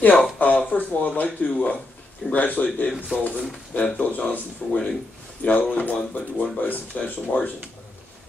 Yeah, uh, first of all, I'd like to uh, congratulate David Sullivan and Phil Johnson for winning. You not only won, but you won by a substantial margin,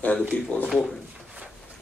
and the people have spoken.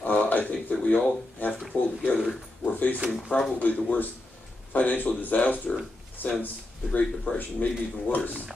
Uh, I think that we all have to pull together. We're facing probably the worst financial disaster since the Great Depression, maybe even worse.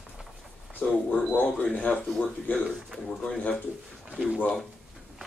So we're, we're all going to have to work together, and we're going to have to, to uh,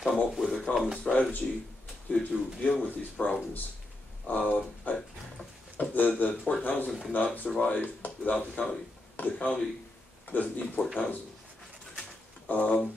come up with a common strategy to, to deal with these problems. Uh, I, the, the Port Townsend cannot survive without the county. The county doesn't need Port Townsend. Um,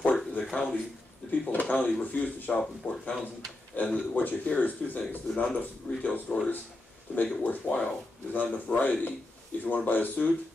Port, the county, the people in the county refuse to shop in Port Townsend, and what you hear is two things. There's not enough retail stores to make it worthwhile. There's not enough variety. If you want to buy a suit,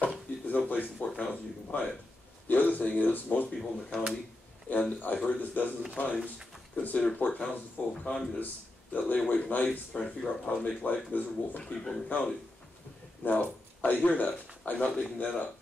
there's no place in Port Townsend you can buy it. The other thing is, most people in the county, and I've heard this dozens of times, consider Port Townsend full of communists that lay awake nights trying to figure out how to make life miserable for people in the county. Now, I hear that. I'm not making that up.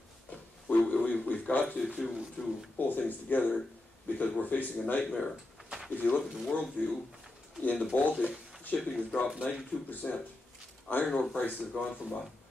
We, we, we've got to, to, to pull things together because we're facing a nightmare. If you look at the world view, in the Baltic, shipping has dropped 92%. Iron ore prices have gone from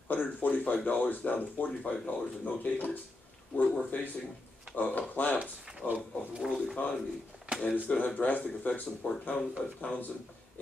$145 down to $45 and no takers. We're, we're facing a, a collapse of, of the world economy, and it's going to have drastic effects on Port Town, uh,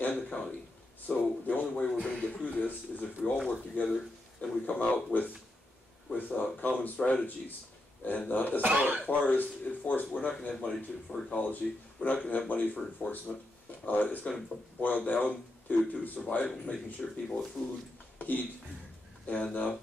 and the county. So the only way we're going to get through this is if we all work together and we come out with with uh, common strategies. And uh, as far, as enforcement, we're not going to have money to, for ecology. We're not going to have money for enforcement. Uh, it's going to boil down to, to survival, making sure people have food, heat, and uh,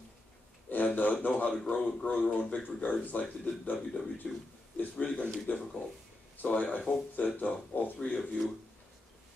and uh, know how to grow grow their own victory gardens like they did in WW2. It's really going to be difficult. So I, I hope that uh, all three of you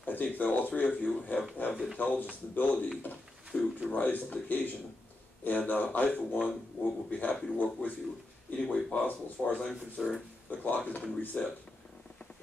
I think that all three of you have, have the intelligence and ability to, to rise to the occasion. And uh, I, for one, will, will, be happy to work with you any way possible. As far as I'm concerned, the clock has been reset.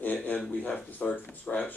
And, and we have to start from scratch,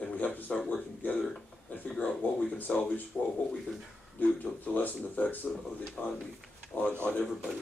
and we have to start working together and figure out what we can salvage, what, what we can do to, to lessen the effects of, of the economy on, on everybody.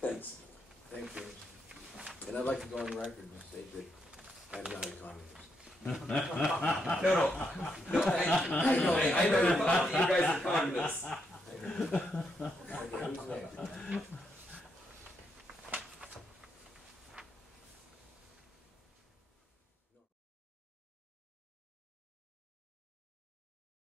Thanks. Thank you. And I'd like to go on record and say that I'm not a communist. No, no, I, I know, I know, you guys are communists.